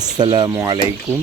আসসালামু আলাইকুম।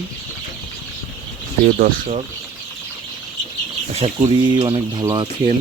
প্রিয় দর্শক, আশা করি অনেক ভালো আছেন।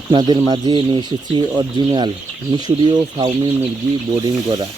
আপনাদের মাঝে নিয়ে এসেছি অরিজিনাল মিশরীয় ফাউমি মুরগি বোর্ডিং করা।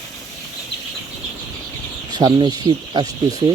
সামনে শীত আসতেছে।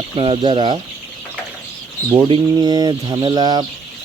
আপনারা যারা বোর্ডিং নিয়ে ঝামেলা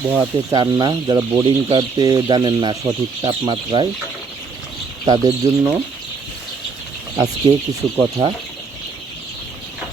বহাতে চান না, যারা বোর্ডিং করতে জানেন না সঠিক তাপমাত্রায়, তাদের জন্য আজকে কিছু কথা।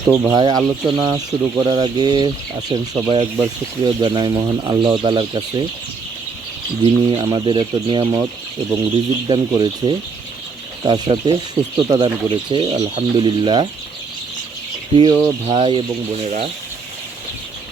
তো ভাই, আলোচনা শুরু করার আগে আসেন সবাই একবার শুক্রিয়া জানাই মহান আল্লাহ তালার কাছে, যিনি আমাদের এত নিয়ামত এবং রিজিক দান করেছে, তার সাথে সুস্থতা দান করেছে, আলহামদুলিল্লাহ। প্রিয় ভাই এবং বোনেরা,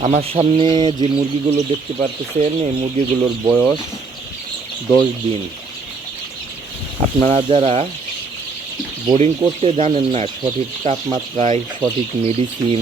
আমার সামনে যে মুরগিগুলো দেখতে পারতেছেন, এই মুরগিগুলোর বয়স দশ দিন। আপনারা যারা বোর্ডিং করতে জানেন না, সঠিক তাপমাত্রায়, সঠিক মেডিসিন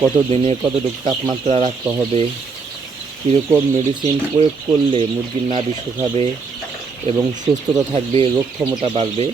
কত দিনে কতটুকু তাপমাত্রা রাখতে হবে, কীরকম মেডিসিন প্রয়োগ করলে মুরগির নাভি শুকাবে এবং সুস্থতা থাকবে, রোগ ক্ষমতা বাড়বে।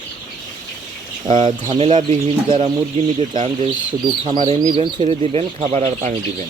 ঝামেলাবিহীন যারা মুরগি নিতে চান যে শুধু খামারে নেবেন, ছেড়ে দিবেন, খাবার আর পানি দিবেন।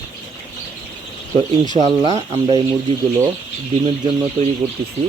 তো ইনশাআল্লাহ আমরা এই মুরগিগুলো ডিমের জন্য তৈরি করতেছি।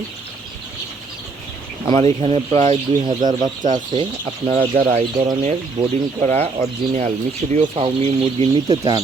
আমার এখানে প্রায় দুই হাজার বাচ্চা আছে। আপনারা যারা এই ধরনের বোর্ডিং করা অরিজিনাল মিশরীয় ফাউমি মুরগি নিতে চান,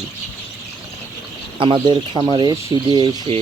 আমাদের খামারে সিঁড়ে এসে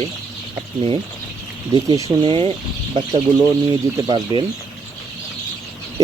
আপনি দেখে শুনে বাচ্চাগুলো নিয়ে যেতে পারবেন।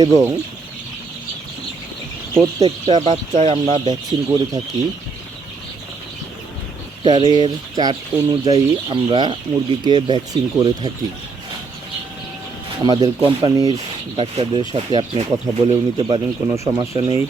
এবং প্রত্যেকটা বাচ্চায় আমরা ভ্যাকসিন করে থাকি। ডাক্তারের চার্ট অনুযায়ী আমরা মুরগিকে ভ্যাকসিন করে থাকি। আমাদের কোম্পানির ডাক্তারদের সাথে আপনি কথা বলেও নিতে পারেন, কোনো সমস্যা নেই।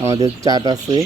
আমাদের চাট আছে,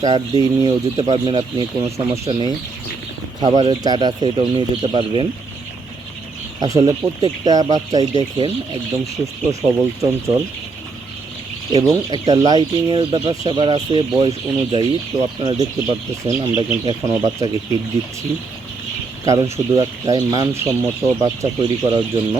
চার্ট দিয়ে নিয়েও যেতে পারবেন আপনি, কোনো সমস্যা নেই। খাবারের চাট আছে, এটাও নিয়ে যেতে পারবেন। আসলে প্রত্যেকটা বাচ্চাই দেখেন একদম সুস্থ, সবল, চঞ্চল। এবং একটা লাইটিংয়ের ব্যাপার স্যাপার আছে বয়স অনুযায়ী, তো আপনারা দেখতে পারতেছেন, আমরা কিন্তু এখনও বাচ্চাকে হিট দিচ্ছি। কারণ শুধু একটাই মানসম্মত বাচ্চা তৈরি করার জন্য।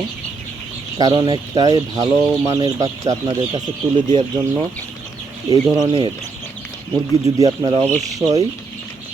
কারণ একটাই, ভালো মানের বাচ্চা আপনাদের কাছে তুলে দেওয়ার জন্য এই ধরনের মুরগি যদি আপনারা অবশ্যই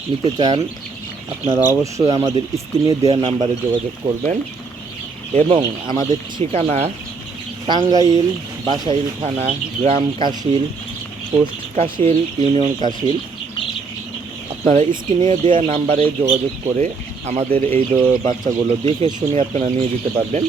নিতে চান, আপনারা অবশ্যই আমাদের স্ক্রিনে দেওয়া নাম্বারে যোগাযোগ করবেন এবং আমাদের ঠিকানা টাঙ্গাইল, বাসাইল থানা, গ্রাম কাশিল, পোস্ট কাশিল, ইউনিয়ন কাশিল। আপনারা স্ক্রিনে দেওয়া নাম্বারে যোগাযোগ করে আমাদের এই বাচ্চাগুলো দেখে শুনে আপনারা নিয়ে যেতে পারবেন।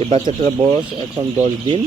এই বাচ্চাটার বয়স এখন দশ দিন।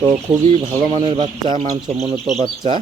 তো খুবই ভালো মানের বাচ্চা, মানসম্মত বাচ্চা।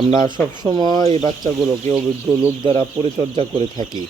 আমরা সবসময় এই বাচ্চাগুলোকে অভিজ্ঞ লোক দ্বারা পরিচর্যা করে থাকি।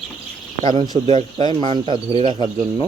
কারণ শুধু একটাই মানটা ধরে রাখার জন্য।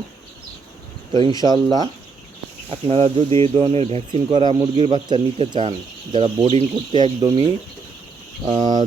তো ইনশাল্লাহ আপনারা যদি এই ধরনের ভ্যাকসিন করা মুরগির বাচ্চা নিতে চান, যারা বোর্ডিং করতে একদমই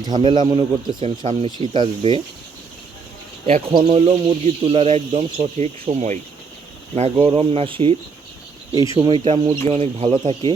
ঝামেলা মনে করতেছেন সামনে শীত আসবে, এখন হলো মুরগি তোলার একদম সঠিক সময়। না গরম, না শীত। এই সময়টা মুরগি অনেক ভালো থাকে।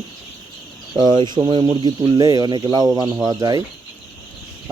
এই সময়ে মুরগি তুললে অনেক লাভবান হওয়া যায়।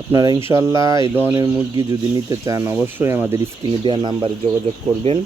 আপনারা ইনশাল্লাহ এই ধরনের মুরগি যদি নিতে চান, অবশ্যই আমাদের স্ক্রিনে দেওয়া নাম্বারে যোগাযোগ করবেন।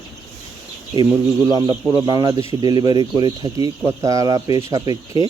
এই মুরগিগুলো আমরা পুরো বাংলাদেশে ডেলিভারি করে থাকি কথা আলাপের সাপেক্ষে।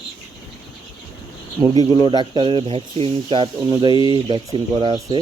মুরগিগুলো ডাক্তারের ভ্যাকসিন চার্ট অনুযায়ী ভ্যাকসিন করা আছে।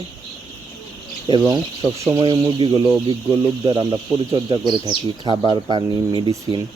এবং সবসময় মুরগিগুলো অভিজ্ঞ লোক দ্বারা আমরা পরিচর্যা করে থাকি। খাবার, পানি মেডিসিন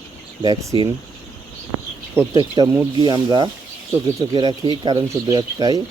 ভ্যাকসিন প্রত্যেকটা মুরগি আমরা চোখে চোখে রাখি। কারণ শুধু একটাই,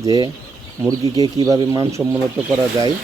যে মুরগিকে কীভাবে মানসম্মত করা যায়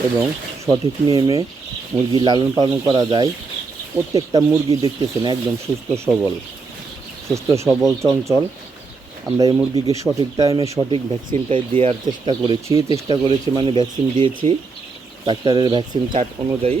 এবং সঠিক নিয়মে মুরগি লালন পালন করা যায়। প্রত্যেকটা মুরগি দেখতেছেন একদম সুস্থ সবল। সুস্থ সবল, চঞ্চল। আমরা এই মুরগিকে সঠিক টাইমে সঠিক ভ্যাকসিনটাই দেওয়ার চেষ্টা করেছি। চেষ্টা করেছি মানে ভ্যাকসিন দিয়েছি। ডাক্তারের ভ্যাকসিন কার্ড অনুযায়ী।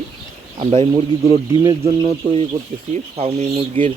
আমরা এই মুরগিগুলো ডিমের জন্য তৈরি করতেছি। ফাউমি মুরগির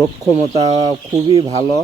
রক্ষমতা খুবই ভালো।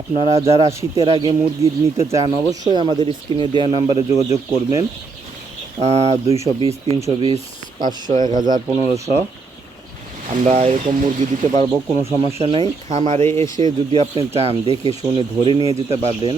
আপনারা যারা শীতের আগে মুরগি নিতে চান, অবশ্যই আমাদের স্ক্রিনে দেওয়া নাম্বারে যোগাযোগ করবেন। দুইশো বিশ, তিনশো বিশ, পাঁচশো, এক হাজার, পনেরোশো। আমরা এরকম মুরগি দিতে পারব, কোনো সমস্যা নেই। খামারে এসে যদি আপনি চান, দেখে শুনে ধরে নিয়ে যেতে পারবেন,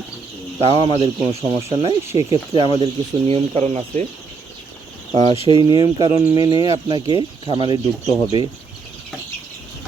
তাও আমাদের কোনো সমস্যা নাই। সেক্ষেত্রে আমাদের কিছু নিয়মকানুন আছে। সেই নিয়মকানুন মেনে আপনাকে খামারে ঢুকতে হবে।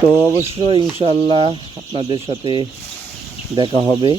তো অবশ্য ইনশাল্লাহ আপনাদের সাথে দেখা হবে।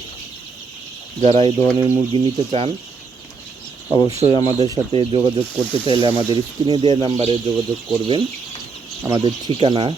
যারা এই ধরনের মুরগি নিতে চান, অবশ্যই আমাদের সাথে যোগাযোগ করতে চাইলে আমাদের স্ক্রিনে দেওয়া নাম্বারে যোগাযোগ করবেন। আমাদের ঠিকানা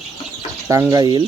টাঙ্গাইল,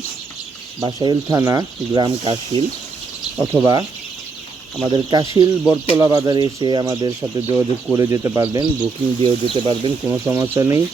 বাসাইল থানা, গ্রাম কাশিল, অথবা আমাদের কাশিল বরতলা বাজারে এসে আমাদের সাথে যোগাযোগ করে যেতে পারবেন, বুকিং দিয়েও যেতে পারবেন, কোনো সমস্যা নেই।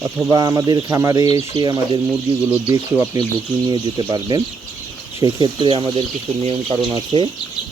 অথবা আমাদের খামারে এসে আমাদের মুরগিগুলো দেখেও আপনি বুকিং নিয়ে যেতে পারবেন। সেক্ষেত্রে আমাদের কিছু নিয়ম কারণ আছে,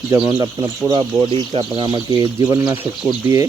যেমন আপনার পুরো বডিতে আপনাকে আমাকে জীবাণুনাশক দিয়ে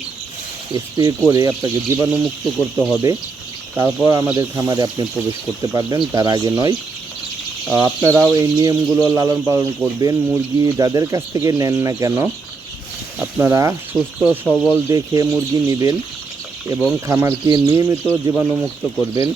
স্প্রে করে আপনাকে জীবাণুমুক্ত করতে হবে। তারপর আমাদের খামারে আপনি প্রবেশ করতে পারবেন, তার আগে নয়। আপনারাও এই নিয়মগুলো লালন পালন করবেন। মুরগি যাদের কাছ থেকে নেন না কেন, আপনারা সুস্থ, সবল দেখে মুরগি নেবেন এবং খামারকে নিয়মিত জীবাণুমুক্ত করবেন।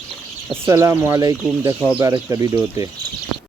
আসসালামু আলাইকুম, দেখা হবে আরেকটা ভিডিওতে।